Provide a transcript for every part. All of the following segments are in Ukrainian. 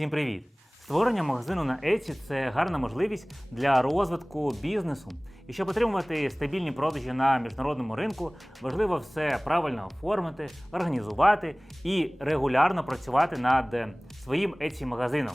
Всім привіт! Створення магазину на Etsy – це гарна можливість для розвитку бізнесу. І щоб отримувати стабільні продажі на міжнародному ринку, важливо все правильно оформити, організувати і регулярно працювати над своїм Etsy магазином.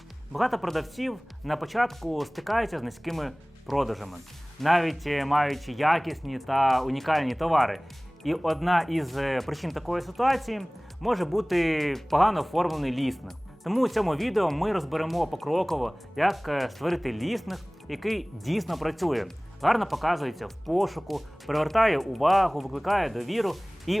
Багато продавців на початку стикаються з низькими продажами, навіть е, маючи якісні та унікальні товари. І одна із е, причин такої ситуації може бути погано оформлений лістинг. Тому у цьому відео ми розберемо покроково, як е, створити лістинг, який дійсно працює, гарно показується в пошуку, привертає увагу, викликає довіру. І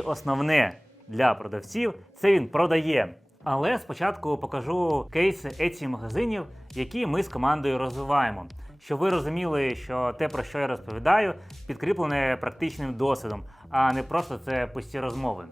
основне для продавців це він продає. Але спочатку покажу кейси Etsy магазинів, які ми з командою розвиваємо. Щоб ви розуміли, що те, про що я розповідаю, підкріплене практичним досвідом, а не просто це пусті розмови.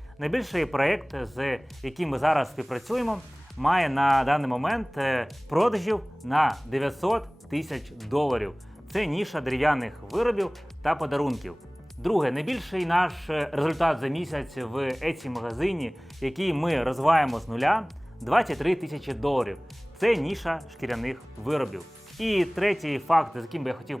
Найбільший проєкт, з яким ми зараз співпрацюємо, має на даний момент е, продажів на 900 тисяч доларів. Це ніша дерев'яних виробів та подарунків. Друге, найбільший наш е, результат за місяць в Etsy магазині, який ми розвиваємо з нуля, 23 тисячі доларів. Це ніша шкіряних виробів. І третій факт, з яким би я хотів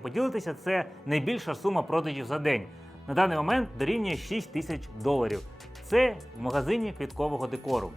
поділитися, це найбільша сума продажів за день. На даний момент дорівнює 6 тисяч доларів. Це в магазині квіткового декору.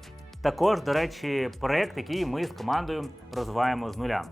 Також, до речі, проект, який ми з командою розвиваємо з нуля.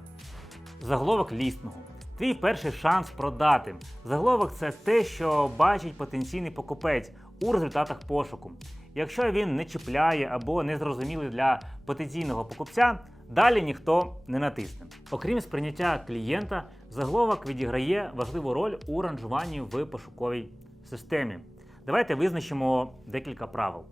Заголовок лістингу. Твій перший шанс продати. Заголовок це те, що бачить потенційний покупець у результатах пошуку. Якщо він не чіпляє або не зрозумілий для потенційного покупця, далі ніхто не натисне. Окрім сприйняття клієнта, заголовок відіграє важливу роль у ранжуванні в пошуковій системі. Давайте визначимо декілька правил.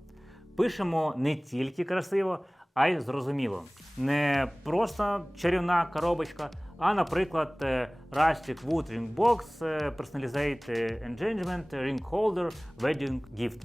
Пишемо не тільки красиво, а й зрозуміло. Не просто чарівна коробочка, а, наприклад, е, Rustic Wood Ring Box, е, Personalized Engagement, Ring Holder, Wedding Gift.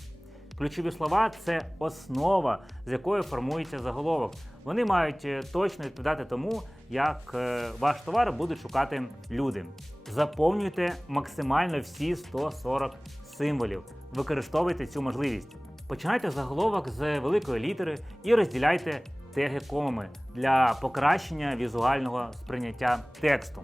Ключові слова це основа, з якої формується заголовок. Вони мають е, точно відповідати тому, як ваш товар будуть шукати люди. Заповнюйте максимально всі 140 символів. Використовуйте цю можливість. Починайте заголовок з великої літери і розділяйте теги комами для покращення візуального сприйняття тексту.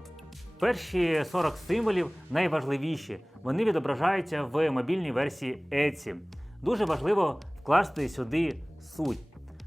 Перші 40 символів найважливіші. Вони відображаються в мобільній версії Etsy. Дуже важливо вкласти сюди суть.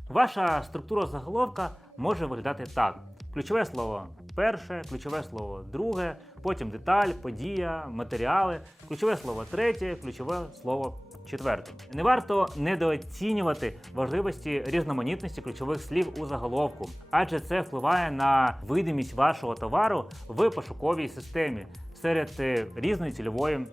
Ваша структура заголовка може виглядати так: ключове слово перше, ключове слово друге, потім деталь, подія, матеріали, ключове слово третє, ключове слово четверте. Не варто недооцінювати важливості різноманітності ключових слів у заголовку, адже це впливає на видимість вашого товару в пошуковій системі серед е, різної цільової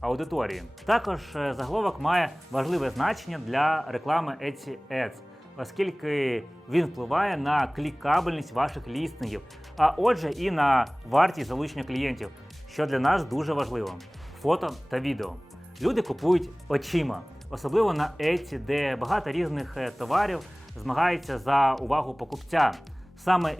аудиторії. Також е, заголовок має важливе значення для реклами Etsy Ads, оскільки він впливає на клікабельність ваших лістингів, а отже, і на вартість залучення клієнтів, що для нас дуже важливо. Фото та відео. Люди купують очима, особливо на Etsy, де багато різних е, товарів змагається за увагу покупця. Саме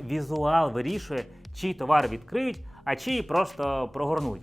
візуал вирішує, чий товар відкриють, а чий просто прогорнуть.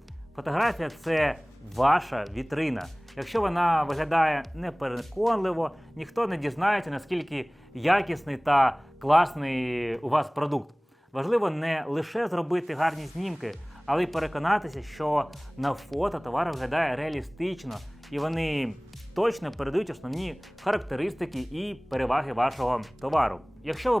Фотографія це ваша вітрина. Якщо вона виглядає непереконливо, ніхто не дізнається, наскільки якісний та класний у вас продукт. Важливо не лише зробити гарні знімки, але й переконатися, що на фото товар виглядає реалістично і вони точно передають основні характеристики і переваги вашого товару. Якщо ви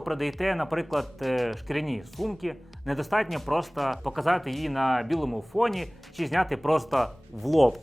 продаєте, наприклад, е, шкіряні сумки, недостатньо просто показати її на білому фоні чи зняти просто в лоб.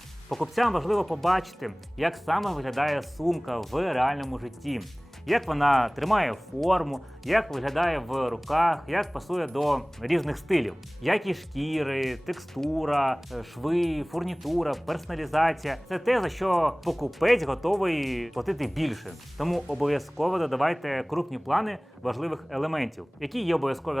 Покупцям важливо побачити, як саме виглядає сумка в реальному житті, як вона тримає форму, як виглядає в руках, як пасує до різних стилів, які шкіри, текстура, е, шви, фурнітура, персоналізація це те, за що покупець готовий платити більше. Тому обов'язково додавайте крупні плани важливих елементів, які є обов'язкові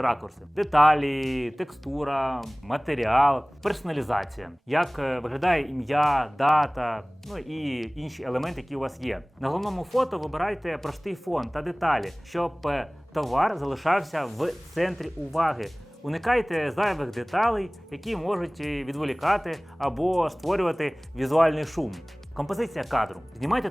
ракурси: деталі, текстура, матеріал, персоналізація, як е, виглядає ім'я, дата, ну і інші елементи, які у вас є. На головному фото вибирайте простий фон та деталі, щоб е, товар залишався в центрі уваги. Уникайте зайвих деталей, які можуть е, відволікати або створювати візуальний шум. Композиція кадру. Знімайте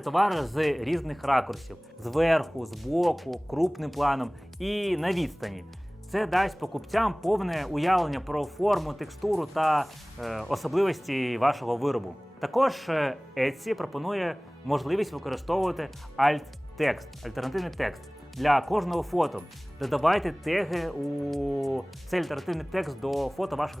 товари з різних ракурсів: зверху, збоку, крупним планом і на відстані. Це дасть покупцям повне уявлення про форму, текстуру та е, особливості вашого виробу. Також е, Etsy пропонує можливість використовувати alt-текст, альтернативний текст для кожного фото. Додавайте теги у цей альтернативний текст до фото ваших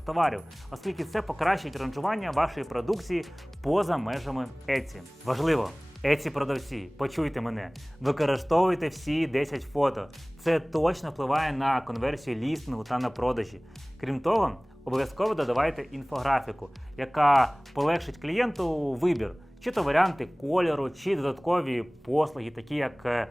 товарів, оскільки це покращить ранжування вашої продукції поза межами Etsy. Важливо! Etsy продавці, почуйте мене, використовуйте всі 10 фото. Це точно впливає на конверсію лістингу та на продажі. Крім того, обов'язково додавайте інфографіку, яка полегшить клієнту вибір, чи то варіанти кольору, чи додаткові послуги, такі як е,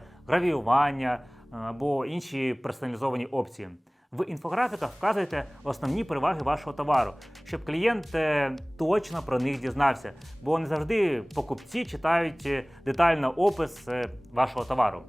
гравіювання е, або інші персоналізовані опції. В інфографіках вказуйте основні переваги вашого товару, щоб клієнт е, точно про них дізнався, бо не завжди покупці читають е, детально опис вашого товару.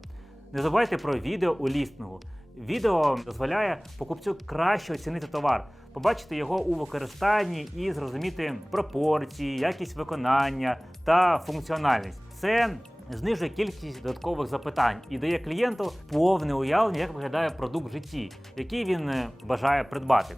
Не забувайте про відео у лістингу. Відео дозволяє покупцю краще оцінити товар, побачити його у використанні і зрозуміти пропорції, якість виконання та функціональність. Це знижує кількість додаткових запитань і дає клієнту повне уявлення, як виглядає продукт в житті, який він е, бажає придбати.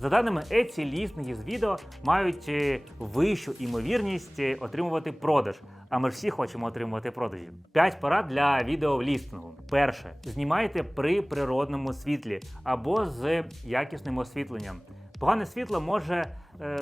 За даними Etsy, лістинги з відео мають е, вищу імовірність е, отримувати продаж. А ми ж всі хочемо отримувати продажі. 5 порад для відео лістингу. Перше, знімайте при природному світлі або з якісним освітленням. Погане світло може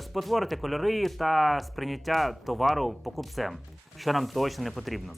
спотворити кольори та сприйняття товару покупцем, що нам точно не потрібно.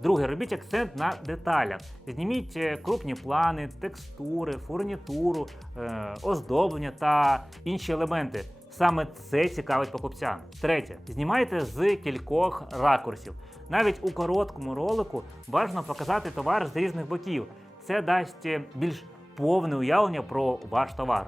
Друге, робіть акцент на деталях. Зніміть е, крупні плани, текстури, фурнітуру, е, оздоблення та інші елементи. Саме це цікавить покупця. Третє, знімайте з кількох ракурсів. Навіть у короткому ролику бажано показати товар з різних боків. Це дасть е, більш повне уявлення про ваш товар.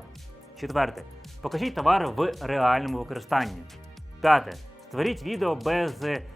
Четверте, покажіть товари в реальному використанні. П'яте. Створіть відео без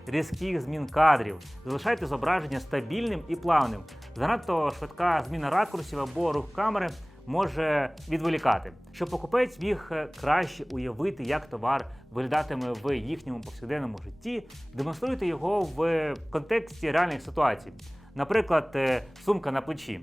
різких змін кадрів. Залишайте зображення стабільним і плавним. Занадто швидка зміна ракурсів або рух камери може відволікати, щоб покупець міг е, краще уявити, як товар виглядатиме в їхньому повсякденному житті. Демонструйте його в контексті реальних ситуацій. Наприклад, е, сумка на плечі.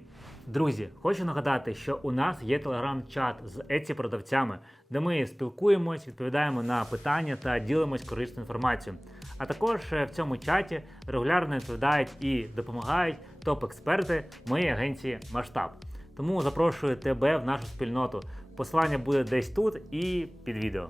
Друзі, хочу нагадати, що у нас є телеграм-чат з Etsy продавцями, де ми спілкуємось, відповідаємо на питання та ділимось корисною інформацією. А також е, в цьому чаті регулярно відповідають і допомагають топ-експерти моєї агенції Масштаб. Тому запрошую тебе в нашу спільноту. Посилання буде десь тут і під відео.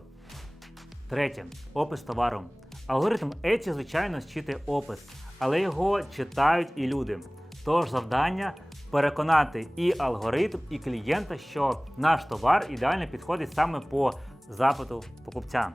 Третє опис товару. Алгоритм Etsy, звичайно, зчитує опис, але його читають і люди. Тож завдання переконати і алгоритм, і клієнта, що наш товар ідеально підходить саме по запиту покупця.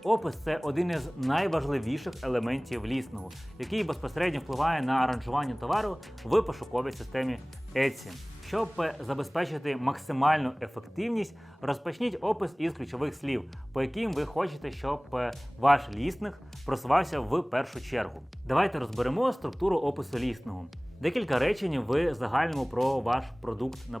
Опис це один із найважливіших елементів лісного, який безпосередньо впливає на аранжування товару в пошуковій системі Etsy. Щоб забезпечити максимальну ефективність, розпочніть опис із ключових слів, по яким ви хочете, щоб е, ваш лістинг просувався в першу чергу. Давайте розберемо структуру опису лістингу. Декілька речень в загальному про ваш продукт на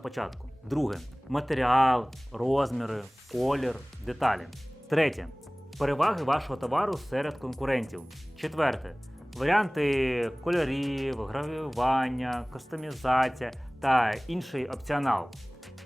початку. Друге матеріал, розміри, колір, деталі. Третє переваги вашого товару серед конкурентів. Четверте варіанти кольорів, гравіювання, кастомізація та інший опціонал.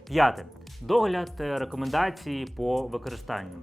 П'яте догляд е, рекомендації по використанню.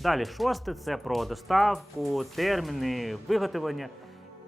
Далі шосте це про доставку, терміни, виготовлення.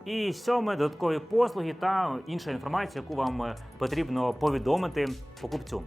І сьоме додаткові послуги та інша інформація, яку вам е, потрібно повідомити покупцю.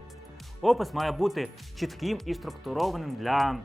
Опис має бути чітким і структурованим для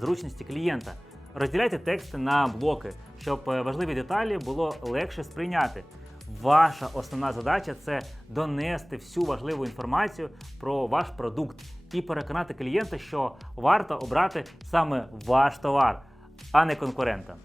зручності клієнта. Розділяйте тексти на блоки, щоб е, важливі деталі було легше сприйняти. Ваша основна задача це донести всю важливу інформацію про ваш продукт і переконати клієнта, що варто обрати саме ваш товар, а не конкурента.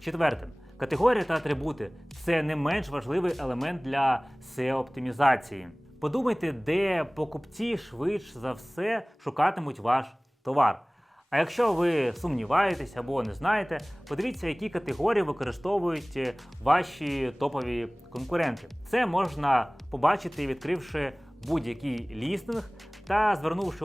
Четверте. Категорії та атрибути це не менш важливий елемент для SEO-оптимізації. Подумайте, де покупці швидше за все шукатимуть ваш товар. А якщо ви сумніваєтесь або не знаєте, подивіться, які категорії використовують е, ваші топові конкуренти. Це можна побачити, відкривши будь-який лістинг та звернувши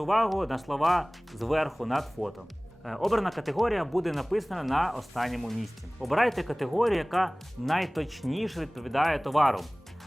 увагу на слова зверху над фото. Е, Обрана категорія буде написана на останньому місці. Обирайте категорію, яка найточніше відповідає товару.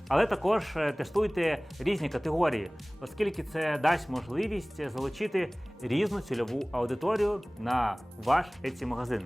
Але також е, тестуйте різні категорії, оскільки це дасть можливість залучити різну цільову аудиторію на ваш Etsy магазин.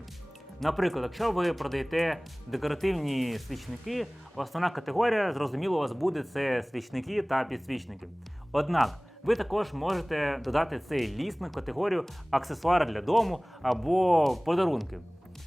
Наприклад, якщо ви продаєте декоративні свічники, основна категорія, зрозуміло, у вас буде це свічники та підсвічники. Однак ви також можете додати цей лістинг в категорію аксесуари для дому або подарунки.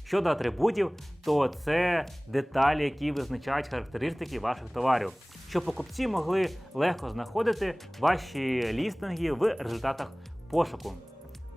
Щодо атрибутів, то це деталі, які визначають характеристики ваших товарів, щоб покупці могли легко знаходити ваші лістинги в результатах пошуку.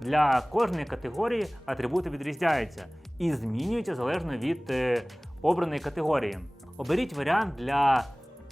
Для кожної категорії атрибути відрізняються і змінюються залежно від е, обраної категорії. Оберіть варіант для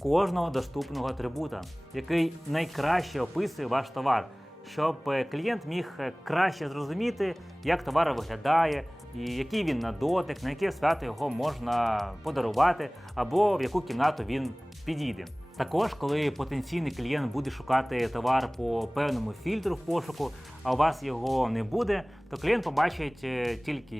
кожного доступного атрибута, який найкраще описує ваш товар, щоб е, клієнт міг е, краще зрозуміти, як товар виглядає, і який він на дотик, на яке свято його можна подарувати, або в яку кімнату він підійде. Також, коли потенційний клієнт буде шукати товар по певному фільтру в пошуку, а у вас його не буде, то клієнт побачить е, тільки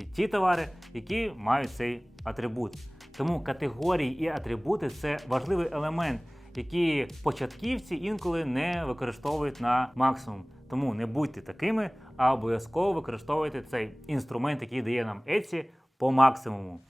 ті товари, які мають цей атрибут. Тому категорії і атрибути це важливий елемент, який початківці інколи не використовують на максимум. Тому не будьте такими, а обов'язково використовуйте цей інструмент, який дає нам Etsy по максимуму.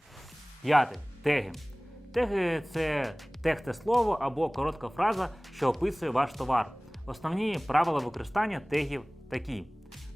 П'яте теги. Теги це тексте слово або коротка фраза, що описує ваш товар. Основні правила використання тегів такі.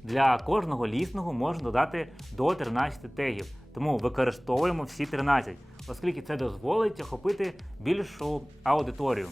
Для кожного лісного можна додати до 13 тегів, тому використовуємо всі 13, оскільки це дозволить охопити більшу аудиторію.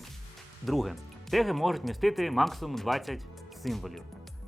Друге. Теги можуть містити максимум 20 символів.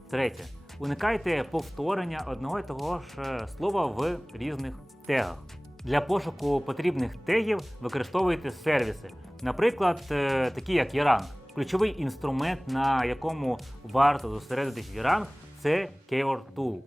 Третє. Уникайте повторення одного і того ж е, слова в різних тегах. Для пошуку потрібних тегів використовуйте сервіси, наприклад, е, такі як Yarang. Ключовий інструмент, на якому варто зосередитись Yarang, це Keyword Tool.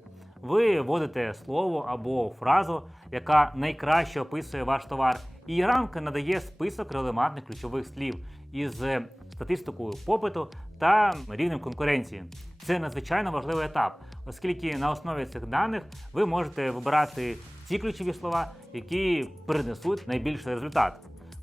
Ви вводите слово або фразу, яка найкраще описує ваш товар, і Yarang надає список релевантних ключових слів із статистикою попиту та рівнем конкуренції. Це надзвичайно важливий етап, оскільки на основі цих даних ви можете вибирати ті ключові слова, які принесуть найбільший результат.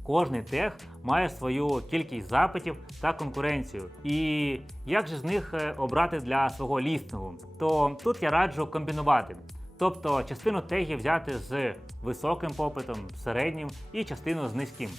Кожний тег має свою кількість запитів та конкуренцію. І як же з них е, обрати для свого лістингу? То тут я раджу комбінувати. Тобто частину тегів взяти з високим попитом, середнім і частину з низьким.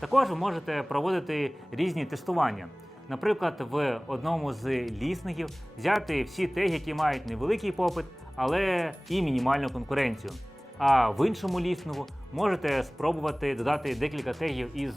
Також ви можете проводити різні тестування. Наприклад, в одному з лісників взяти всі теги, які мають невеликий попит, але і мінімальну конкуренцію. А в іншому ліснику можете спробувати додати декілька тегів із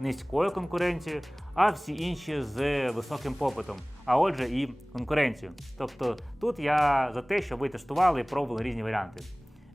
низькою конкуренцією, а всі інші з високим попитом, а отже, і конкуренцію. Тобто тут я за те, щоб ви тестували і пробували різні варіанти.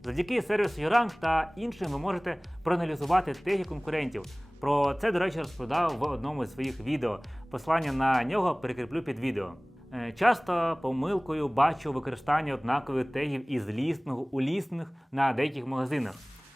Завдяки сервісу Yarang та іншим ви можете проаналізувати теги конкурентів. Про це, до речі, розповідав в одному з своїх відео. Посилання на нього перекріплю під відео. Е, Часто помилкою бачу використання однакових тегів із лісного у лісних на деяких магазинах.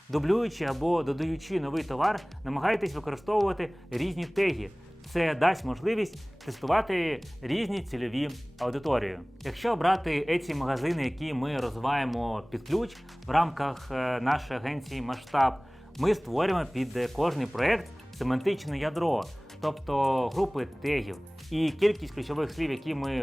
Дублюючи або додаючи новий товар, намагайтесь використовувати різні теги. Це дасть можливість тестувати різні цільові аудиторії. Якщо брати Etsy магазини, які ми розвиваємо під ключ в рамках е, нашої агенції Масштаб, ми створюємо під кожний проект семантичне ядро, тобто групи тегів. І кількість ключових слів, які ми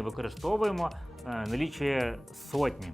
використовуємо, е, налічує сотні.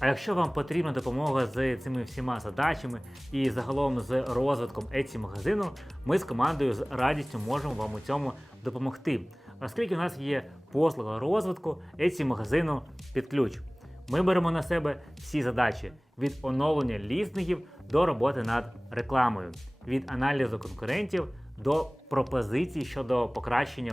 А якщо вам потрібна допомога з цими всіма задачами і загалом з розвитком Etsy магазину, ми з командою з радістю можемо вам у цьому допомогти, оскільки у нас є послуга розвитку Etsy магазину під ключ. Ми беремо на себе всі задачі від оновлення лістингів до роботи над рекламою, від аналізу конкурентів до пропозицій щодо покращення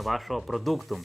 вашого продукту,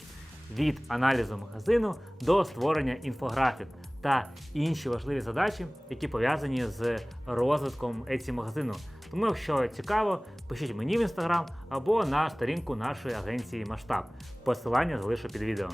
від аналізу магазину до створення інфографік та інші важливі задачі, які пов'язані з розвитком Etsy магазину. Тому, якщо цікаво, пишіть мені в інстаграм або на сторінку нашої агенції Масштаб. Посилання залишу під відео.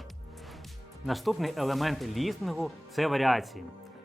Наступний елемент лістингу це варіації.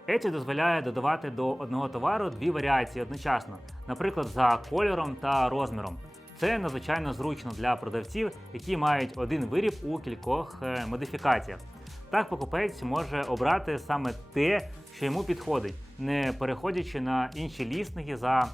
Etsy дозволяє додавати до одного товару дві варіації одночасно, наприклад, за кольором та розміром. Це надзвичайно зручно для продавців, які мають один виріб у кількох е, модифікаціях. Так покупець може обрати саме те, що йому підходить, не переходячи на інші лісники за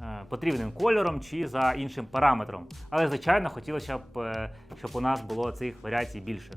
е, потрібним кольором чи за іншим параметром. Але, звичайно, хотілося б, е, щоб у нас було цих варіацій більше.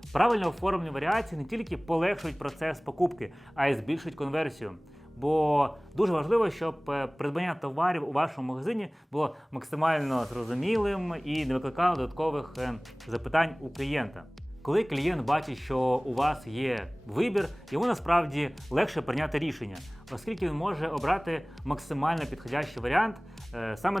Правильно оформлені варіації не тільки полегшують процес покупки, а й збільшують конверсію. Бо дуже важливо, щоб е, придбання товарів у вашому магазині було максимально зрозумілим і не викликало додаткових е, запитань у клієнта. Коли клієнт бачить, що у вас є вибір, йому насправді легше прийняти рішення, оскільки він може обрати максимально підходящий варіант е, саме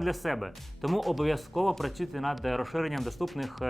для себе. Тому обов'язково працюйте над розширенням доступних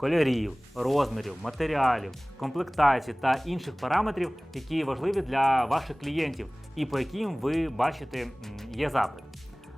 кольорів, розмірів, матеріалів, комплектацій та інших параметрів, які важливі для ваших клієнтів і по яким ви бачите є запит.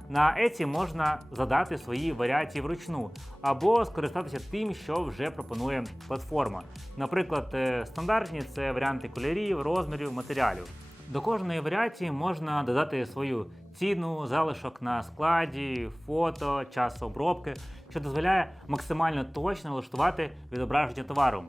На Etsy можна задати свої варіації вручну або скористатися тим, що вже пропонує платформа. Наприклад, е, стандартні це варіанти кольорів, розмірів, матеріалів. До кожної варіації можна додати свою ціну, залишок на складі, фото, час обробки, що дозволяє максимально точно влаштувати відображення товару.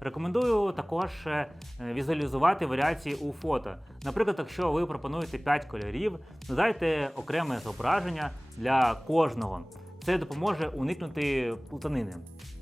Рекомендую також е, візуалізувати варіації у фото. Наприклад, якщо ви пропонуєте 5 кольорів, додайте окреме зображення для кожного. Це допоможе уникнути плутанини.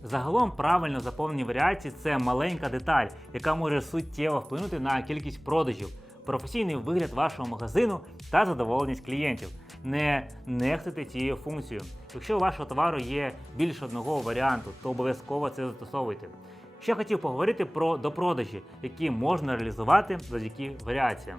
Загалом правильно заповнені варіації це маленька деталь, яка може суттєво вплинути на кількість продажів, професійний вигляд вашого магазину та задоволеність клієнтів. Не нехтуйте цією функцією. Якщо у вашого товару є більше одного варіанту, то обов'язково це застосовуйте. Ще хотів поговорити про допродажі, які можна реалізувати завдяки варіаціям.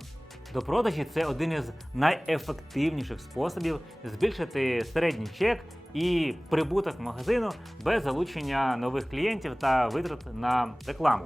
Допродажі це один із найефективніших способів збільшити середній чек і прибуток магазину без залучення нових клієнтів та витрат на рекламу.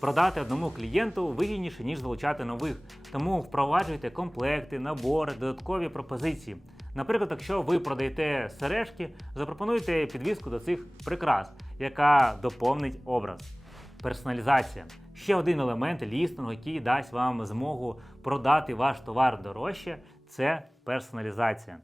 Продати одному клієнту вигідніше, ніж залучати нових, тому впроваджуйте комплекти, набори, додаткові пропозиції. Наприклад, якщо ви продаєте сережки, запропонуйте підвіску до цих прикрас, яка доповнить образ. Персоналізація ще один елемент лістингу, який дасть вам змогу продати ваш товар дорожче, це персоналізація.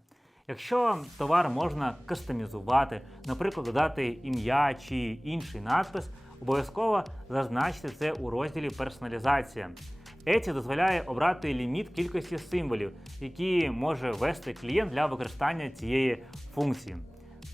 Якщо товар можна кастомізувати, наприклад, додати ім'я чи інший надпис, обов'язково зазначте це у розділі персоналізація. Etsy дозволяє обрати ліміт кількості символів, які може ввести клієнт для використання цієї функції.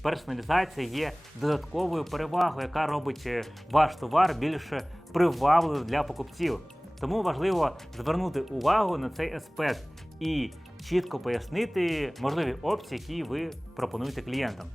Персоналізація є додатковою перевагою, яка робить е, ваш товар більш привабливим для покупців. Тому важливо звернути увагу на цей аспект і чітко пояснити можливі опції, які ви пропонуєте клієнтам.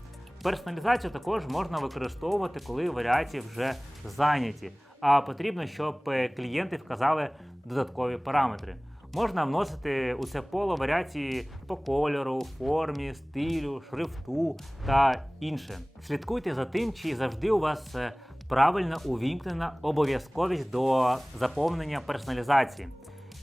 Персоналізацію також можна використовувати, коли варіації вже зайняті, а потрібно, щоб е, клієнти вказали додаткові параметри. Можна вносити у це поле варіації по кольору, формі, стилю, шрифту та інше. Слідкуйте за тим, чи завжди у вас е, правильно увімкнена обов'язковість до заповнення персоналізації.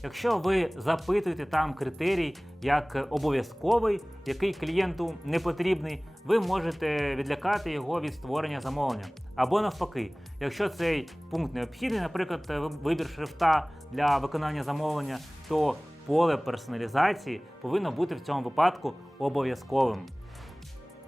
Якщо ви запитуєте там критерій як обов'язковий, який клієнту не потрібний, ви можете відлякати його від створення замовлення. Або навпаки, якщо цей пункт необхідний, наприклад, вибір шрифта для виконання замовлення, то поле персоналізації повинно бути в цьому випадку обов'язковим.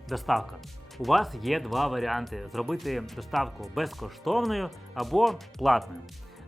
Доставка. У вас є два варіанти: зробити доставку безкоштовною або платною.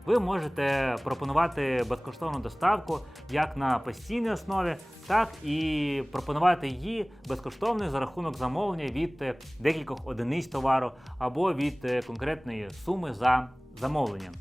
Ви можете пропонувати безкоштовну доставку як на постійній основі, так і пропонувати її безкоштовною за рахунок замовлення від е, декількох одиниць товару або від е, конкретної суми за замовленням.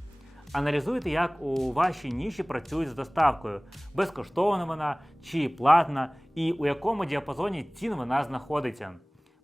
Аналізуйте, як у вашій ніші працюють з доставкою, безкоштовна вона чи платна, і у якому діапазоні цін вона знаходиться.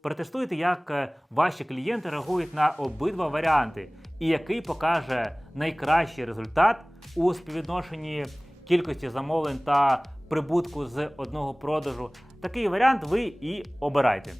Протестуйте, як е, ваші клієнти реагують на обидва варіанти, і який покаже найкращий результат у співвідношенні кількості замовлень та прибутку з одного продажу. Такий варіант ви і обирайте.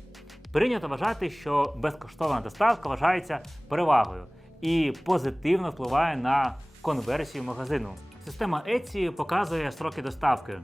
Прийнято вважати, що безкоштовна доставка вважається перевагою і позитивно впливає на конверсію магазину. Система Etsy показує строки доставки,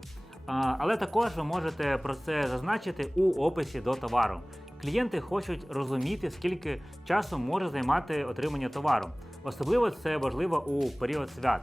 але також ви можете про це зазначити у описі до товару. Клієнти хочуть розуміти, скільки часу може займати отримання товару. Особливо це важливо у період свят.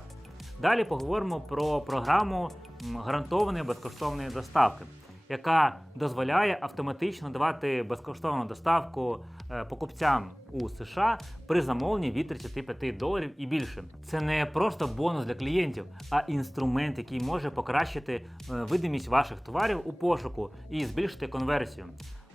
Далі поговоримо про програму гарантованої безкоштовної доставки. яка дозволяє автоматично давати безкоштовну доставку е, покупцям у США при замовленні від 35 доларів і більше. Це не просто бонус для клієнтів, а інструмент, який може покращити е, видимість ваших товарів у пошуку і збільшити конверсію.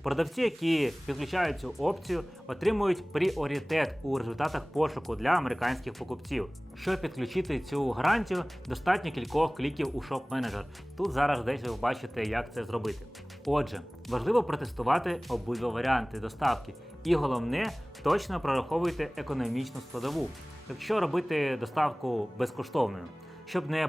Продавці, які підключають цю опцію, отримують пріоритет у результатах пошуку для американських покупців. Щоб підключити цю гарантію, достатньо кількох кліків у Shop Manager. Тут зараз десь ви бачите, як це зробити. Отже, важливо протестувати обидва варіанти доставки. І головне, точно прораховуйте економічну складову, якщо робити доставку безкоштовною, щоб не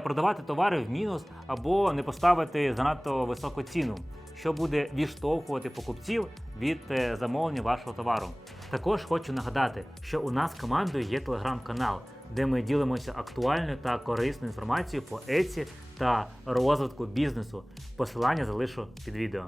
продавати товари в мінус або не поставити занадто високу ціну що буде відштовхувати покупців від е, замовлення вашого товару. Також хочу нагадати, що у нас командою є телеграм-канал, де ми ділимося актуальною та корисною інформацією по Etsy та розвитку бізнесу. Посилання залишу під відео.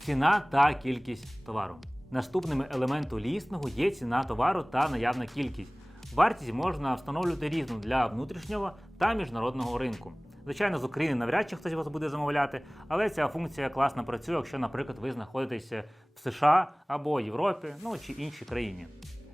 Ціна та кількість товару. Наступними елементу лістингу є ціна товару та наявна кількість. Вартість можна встановлювати різну для внутрішнього та міжнародного ринку. Звичайно, з України навряд чи хтось вас буде замовляти, але ця функція класно працює, якщо, наприклад, ви знаходитеся в США або Європі, ну чи іншій країні.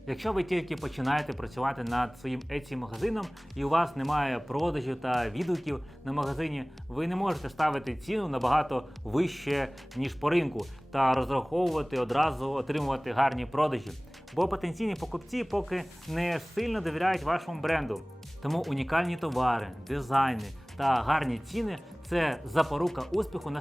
Якщо ви тільки починаєте працювати над своїм Etsy магазином і у вас немає продажів та відгуків на магазині, ви не можете ставити ціну набагато вище, ніж по ринку, та розраховувати одразу отримувати гарні продажі. Бо потенційні покупці поки не сильно довіряють вашому бренду. Тому унікальні товари, дизайни та гарні ціни це запорука успіху на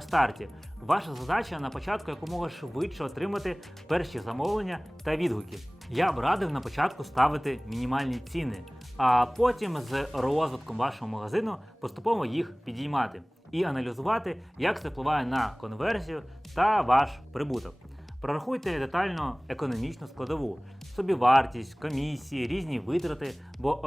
старті. Ваша задача на початку якомога швидше отримати перші замовлення та відгуки. Я б радив на початку ставити мінімальні ціни, а потім з розвитком вашого магазину поступово їх підіймати і аналізувати, як це впливає на конверсію та ваш прибуток. Прорахуйте детально економічну складову, собівартість, комісії, різні витрати, бо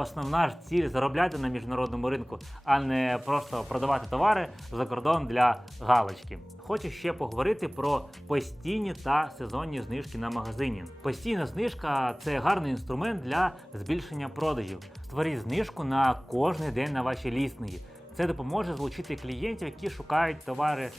основна ж ціль заробляти на міжнародному ринку, а не просто продавати товари за кордон для галочки. Хочу ще поговорити про постійні та сезонні знижки на магазині. Постійна знижка це гарний інструмент для збільшення продажів. Створіть знижку на кожний день на ваші лістинги. Це допоможе залучити клієнтів, які шукають товари е,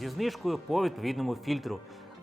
зі знижкою по відповідному фільтру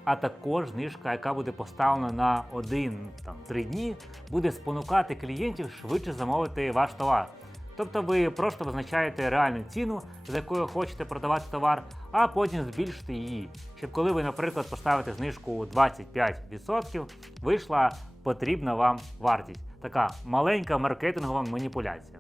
а також знижка, яка буде поставлена на 1-3 дні, буде спонукати клієнтів швидше замовити ваш товар. Тобто ви просто визначаєте реальну ціну, за якою хочете продавати товар, а потім збільшите її, щоб коли ви, наприклад, поставите знижку 25%, вийшла потрібна вам вартість. Така маленька маркетингова маніпуляція.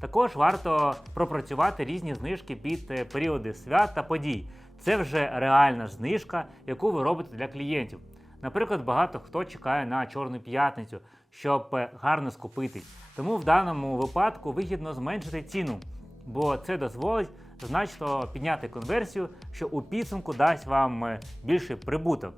Також варто пропрацювати різні знижки під е, періоди свят та подій. Це вже реальна знижка, яку ви робите для клієнтів. Наприклад, багато хто чекає на Чорну п'ятницю, щоб е, гарно скупитись. Тому в даному випадку вигідно зменшити ціну, бо це дозволить значно підняти конверсію, що у підсумку дасть вам е, більший прибуток.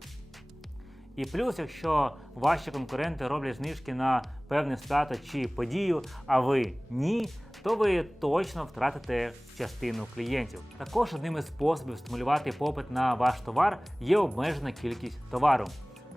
І плюс, якщо ваші конкуренти роблять знижки на певне свято чи подію, а ви ні, то ви точно втратите частину клієнтів. Також одним із способів стимулювати попит на ваш товар є обмежена кількість товару.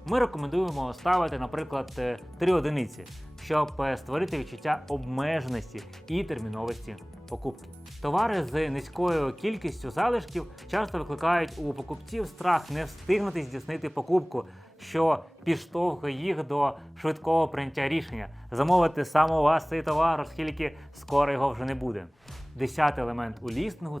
Ми рекомендуємо ставити, наприклад, е, три одиниці, щоб е, створити відчуття обмеженості і терміновості покупки. Товари з низькою кількістю залишків часто викликають у покупців страх не встигнути здійснити покупку, що підштовхує їх до швидкого прийняття рішення, замовити саме у вас цей товар, оскільки скоро його вже не буде. Десятий елемент у лістингу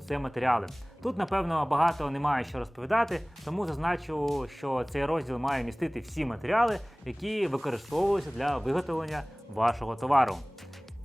це матеріали. Тут, напевно, багато немає що розповідати, тому зазначу, що цей розділ має містити всі матеріали, які використовуються для виготовлення вашого товару.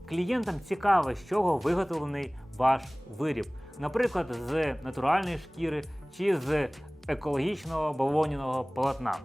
Клієнтам цікаво, з чого виготовлений ваш виріб, наприклад, з натуральної шкіри чи з екологічного бавовняного полотна.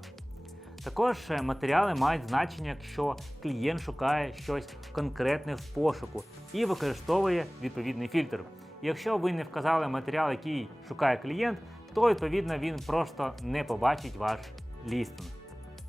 Також е, матеріали мають значення, якщо клієнт шукає щось конкретне в пошуку і використовує відповідний фільтр. Якщо ви не вказали матеріал, який шукає клієнт, то відповідно він просто не побачить ваш лістинг.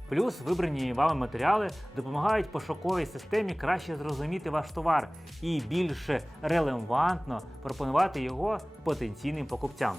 Плюс вибрані вами матеріали допомагають пошуковій системі краще зрозуміти ваш товар і більш релевантно пропонувати його потенційним покупцям.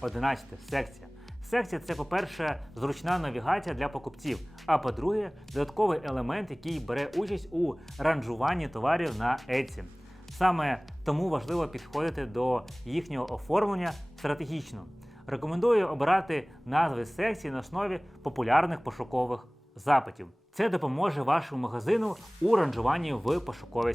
11. Секція. Секція це, по-перше, зручна навігація для покупців. А по-друге, додатковий елемент, який бере участь у ранжуванні товарів на Etsy. Саме тому важливо підходити до їхнього оформлення стратегічно. Рекомендую обирати назви секцій на основі популярних пошукових запитів. Це допоможе вашому магазину у ранжуванні в пошуковій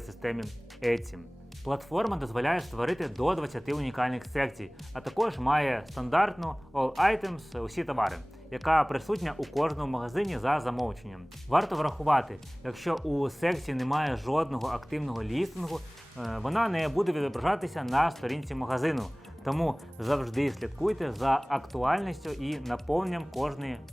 системі Etsy. Платформа дозволяє створити до 20 унікальних секцій, а також має стандартну All Items усі товари, яка присутня у кожному магазині за замовченням. Варто врахувати, якщо у секції немає жодного активного лістингу, е, вона не буде відображатися на сторінці магазину. Тому завжди слідкуйте за актуальністю і наповненням кожної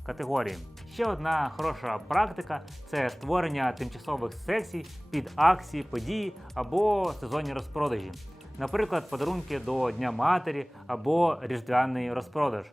категорії. Ще одна хороша практика це створення тимчасових секцій під акції, події або сезонні розпродажі. Наприклад, подарунки до Дня Матері або різдвяний розпродаж.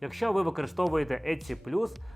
Якщо ви використовуєте Etsy+,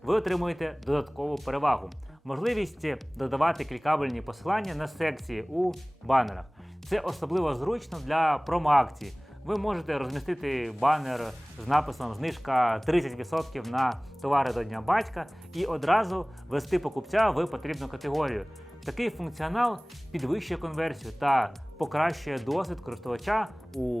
ви отримуєте додаткову перевагу. Можливість додавати клікабельні посилання на секції у банерах. Це особливо зручно для промо-акцій. Ви можете розмістити банер з написом знижка 30% на товари до Дня батька і одразу ввести покупця в потрібну категорію. Такий функціонал підвищує конверсію та покращує досвід користувача у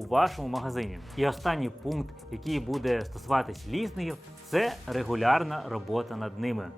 вашому магазині. І останній пункт, який буде стосуватись ліснигів, це регулярна робота над ними.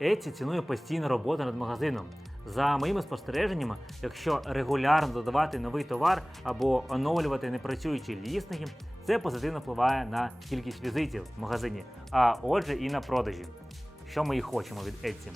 Etsy цінує постійну роботу над магазином. За моїми спостереженнями, якщо регулярно додавати новий товар або оновлювати непрацюючі лістинги, це позитивно впливає на кількість візитів в магазині, а отже і на продажі, що ми і хочемо від Etsy.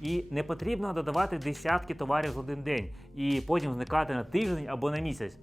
І не потрібно додавати десятки товарів за один день і потім зникати на тиждень або на місяць.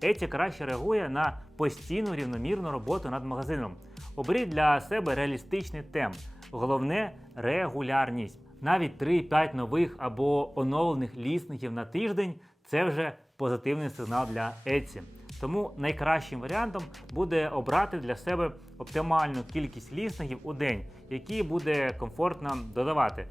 Etsy краще реагує на постійну рівномірну роботу над магазином. Оберіть для себе реалістичний темп. Головне регулярність. Навіть 3-5 нових або оновлених лісників на тиждень це вже позитивний сигнал для Etsy. Тому найкращим варіантом буде обрати для себе оптимальну кількість лісників у день, які буде комфортно додавати,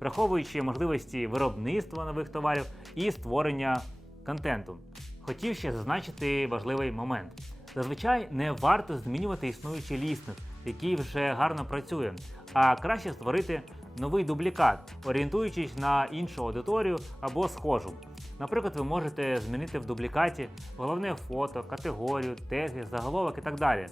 враховуючи можливості виробництва нових товарів і створення контенту. Хотів ще зазначити важливий момент. Зазвичай не варто змінювати існуючий лістинг, який вже гарно працює, а краще створити новий дублікат, орієнтуючись на іншу аудиторію або схожу. Наприклад, ви можете змінити в дублікаті головне фото, категорію, теги, заголовок і так далі.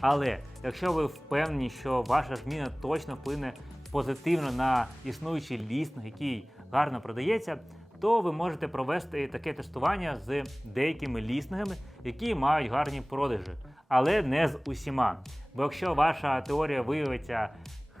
Але якщо ви впевнені, що ваша зміна точно вплине позитивно на існуючий лістинг, який гарно продається, то ви можете провести таке тестування з деякими лістингами, які мають гарні продажі, але не з усіма. Бо якщо ваша теорія виявиться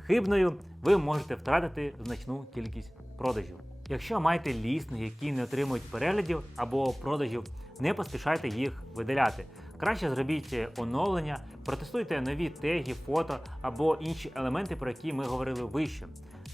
хибною, ви можете втратити значну кількість продажів. Якщо маєте лістинги, які не отримують переглядів або продажів, не поспішайте їх видаляти. Краще зробіть оновлення, протестуйте нові теги, фото або інші елементи, про які ми говорили вище.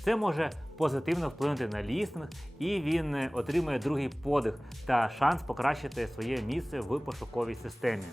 Це може позитивно вплинути на лістинг, і він е, отримує другий подих та шанс покращити своє місце в пошуковій системі.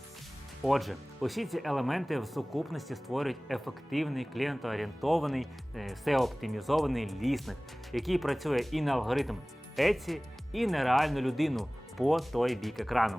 Отже, усі ці елементи в сукупності створюють ефективний клієнтоорієнтований, е, SEO-оптимізований лістинг, який працює і на алгоритм Etsy, і на реальну людину по той бік екрану.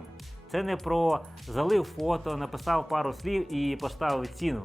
Це не про залив фото, написав пару слів і поставив ціну.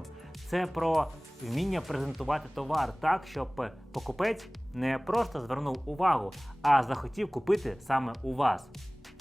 Це про вміння презентувати товар так, щоб покупець не просто звернув увагу, а захотів купити саме у вас.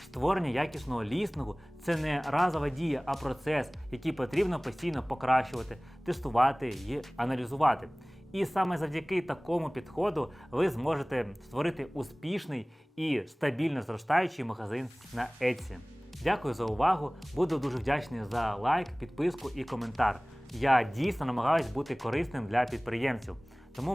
Створення якісного лістингу це не разова дія, а процес, який потрібно постійно покращувати, тестувати і аналізувати. І саме завдяки такому підходу ви зможете створити успішний і стабільно зростаючий магазин на Etsy. Дякую за увагу. Буду дуже вдячний за лайк, підписку і коментар. Я дійсно намагаюсь бути корисним для підприємців, тому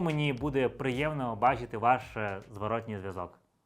мені буде приємно бачити ваш е, зворотній зв'язок.